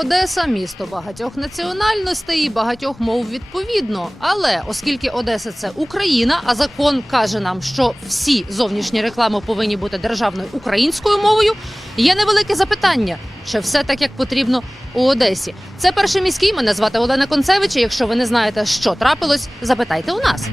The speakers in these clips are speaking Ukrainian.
Одеса місто багатьох національностей і багатьох мов відповідно. Але оскільки Одеса це Україна, а закон каже нам, що всі зовнішні реклами повинні бути державною українською мовою, є невелике запитання: чи все так, як потрібно у Одесі? Це перший міський. Мене звати Олена Концевич. і Якщо ви не знаєте, що трапилось, запитайте у нас.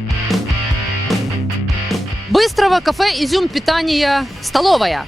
Быстрого кафе Ізюм питання столовая.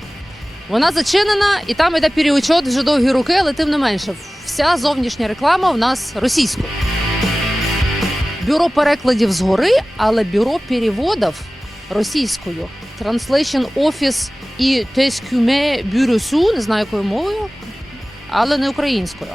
Вона зачинена, і там йде переучет вже довгі роки, але тим не менше, вся зовнішня реклама в нас російською. Бюро перекладів згори, але бюро переводів російською. Translation Office і Тескюме Бюрюсу, не знаю якою мовою, але не українською.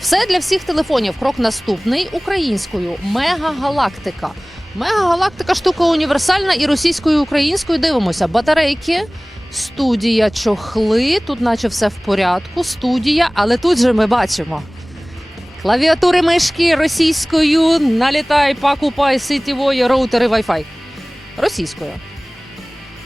Все для всіх телефонів. Крок наступний українською. Мегагалактика. Мегагалактика штука універсальна і російською, і українською дивимося. Батарейки, студія, чохли. Тут, наче все в порядку. Студія, але тут же ми бачимо. Клавіатури мишки російською, налітай, покупай, сітєвої, роутери, Wi-Fi. Російською.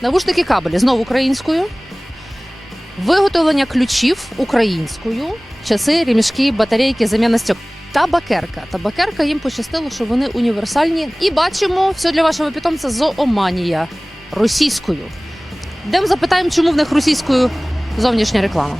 Навушники кабелі знову українською. Виготовлення ключів українською. Часи, ремішки, батарейки, заміна стек. Табакерка. Табакерка їм пощастило, що вони універсальні. І бачимо все для вашого питомця зооманія російською. Йдемо запитаємо, чому в них російською зовнішня реклама.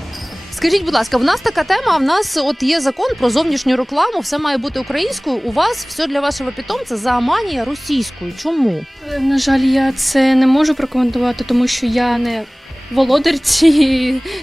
Скажіть, будь ласка, в нас така тема. В нас от є закон про зовнішню рекламу, все має бути українською. У вас все для вашого питомця зооманія російською. Чому? Е, На жаль, я це не можу прокоментувати, тому що я не володар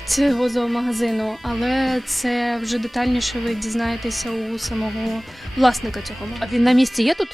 цього зоомагазину, але це вже детальніше ви дізнаєтеся у самого власника цього А він на місці є тут?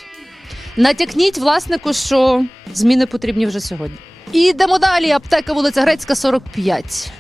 Натякніть власнику, що зміни потрібні вже сьогодні. І йдемо далі. Аптека вулиця Грецька, 45.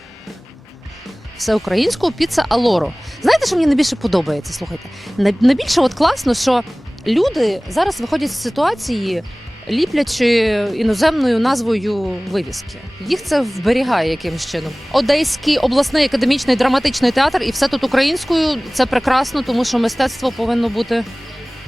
Все українською, піца Алоро. Знаєте, що мені найбільше подобається? Слухайте, найбільше от класно, що люди зараз виходять з ситуації, ліплячи іноземною назвою вивіски. Їх це вберігає якимось чином. Одеський обласний академічний драматичний театр, і все тут українською. Це прекрасно, тому що мистецтво повинно бути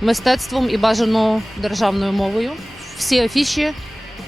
мистецтвом і бажано державною мовою. Всі афіші,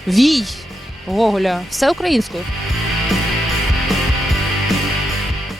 вій Гоголя, все українською.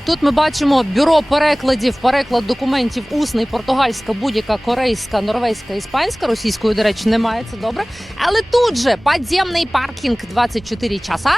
Тут ми бачимо бюро перекладів, переклад документів усний, португальська, будь-яка, корейська, норвезька, іспанська, російською, до речі, немає, це добре. Але тут же підземний паркінг 24 часа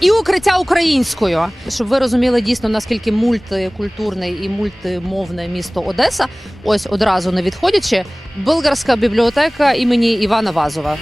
і укриття українською. Щоб ви розуміли дійсно наскільки мультикультурне і мультимовне місто Одеса. Ось одразу не відходячи, Болгарська бібліотека імені Івана Вазова.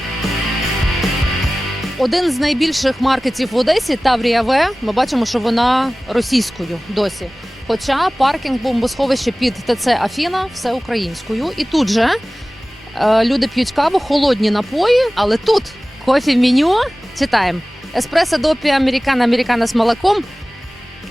Один з найбільших маркетів в Одесі Таврія В. Ми бачимо, що вона російською досі. Хоча паркінг бомбосховище під ТЦ Афіна все українською. І тут же е, люди п'ють каву, холодні напої, але тут кофі меню читаємо. Еспресо допі американо, американо з молоком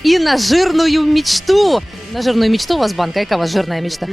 і на жирную мечту. На жирную мечту у вас банка. Яка у вас жирна мечта?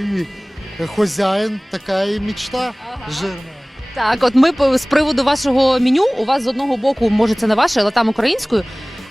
Ты хозяин, такая и мечта жирная. Так, от ми по- з приводу вашого меню. У вас з одного боку, може, це не ваше, але там українською.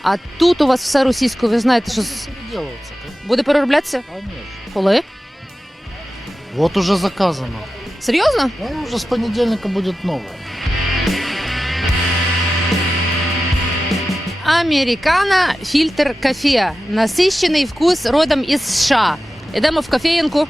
А тут у вас все російською. Ви знаєте, що з- буде перероблятися? конечно. Коли? Вот уже заказано. Серйозно? Ну, уже с понедельника будет новое. Американо фільтр кафе. Насищений вкус родом із США. Йдемо в кофеїнку.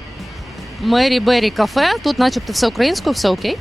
Мері Беррі кафе. Тут, начебто, все українською, все окей.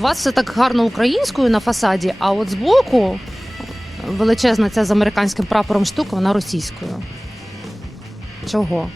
У вас все так гарно українською на фасаді, а от збоку величезна ця з американським прапором штука, вона російською. Чого?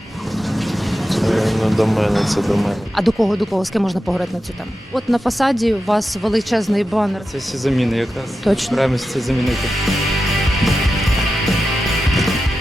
Це не до мене, це до мене. А до кого до кого з ким можна поговорити на цю тему? От на фасаді у вас величезний банер. Це всі заміни якраз. Точно. Стараємось це замінити.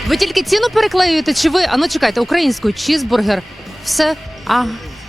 Ви тільки ціну переклеюєте, чи ви? А ну чекайте, українською чізбургер. Все, а,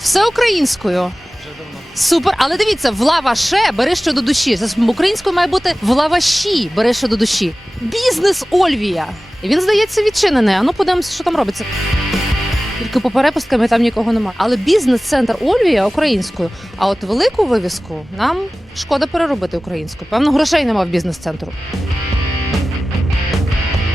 все українською. Супер, але дивіться, в лаваше бери що до душі. Це українською має бути в лаваші бери що до душі. Бізнес Ольвія. Він здається відчинений. А ну подивимося, що там робиться. Тільки по перепусткам і там нікого немає. Але бізнес-центр Ольвія українською. А от велику вивіску нам шкода переробити українською. Певно, грошей нема в бізнес-центру.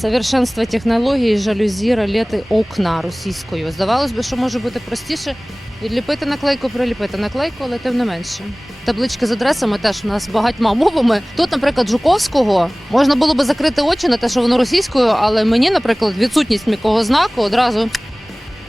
Совершенство технології, жалюзі, ролети, окна російською. Здавалось би, що може бути простіше відліпити наклейку, приліпити наклейку, але тим не менше. таблички з адресами теж у нас багатьма мовами. Тут, наприклад, Жуковського можна було би закрити очі на те, що воно російською, але мені, наприклад, відсутність м'якого знаку одразу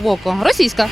в око. Російська.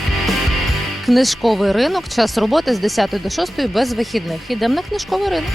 Книжковий ринок, час роботи з 10 до 6 без вихідних. Ідемо на книжковий ринок.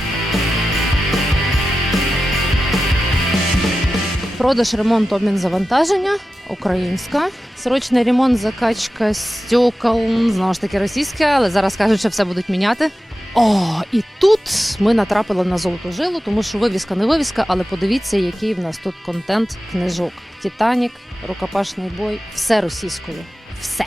Продаж, ремонт, обмін завантаження. Українська. Срочний ремонт, закачка стекол. Знову ж таки російська, але зараз кажуть, що все будуть міняти. О, і тут ми натрапили на золоту жилу, тому що вивіска не вивіска, але подивіться, який в нас тут контент книжок. Титанік, рукопашний бой, все російською. Все.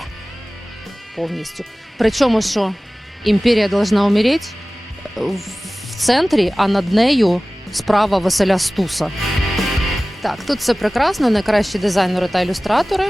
Повністю. Причому, що імперія должна умереть в центрі, а над нею справа Василя Стуса. Так, тут все прекрасно, найкращі дизайнери та ілюстратори.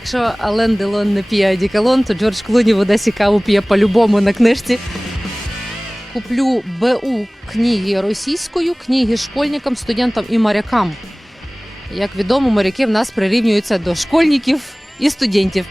Якщо Ален Делон не п'є одіколон, то Джордж Клуні в Одесі каву п'є по-любому на книжці. Куплю БУ книги російською, книги школьникам, студентам і морякам. Як відомо, моряки в нас прирівнюються до школьників і студентів.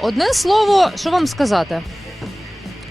Одне слово, що вам сказати?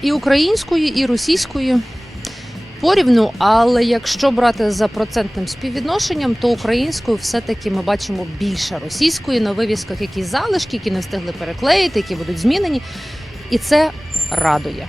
І українською, і російською порівну, але якщо брати за процентним співвідношенням, то українською все-таки ми бачимо більше російської на вивісках, які залишки, які не встигли переклеїти, які будуть змінені. І це радує.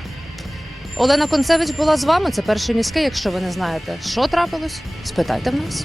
Олена Концевич була з вами. Це перше міське. Якщо ви не знаєте, що трапилось, спитайте в нас.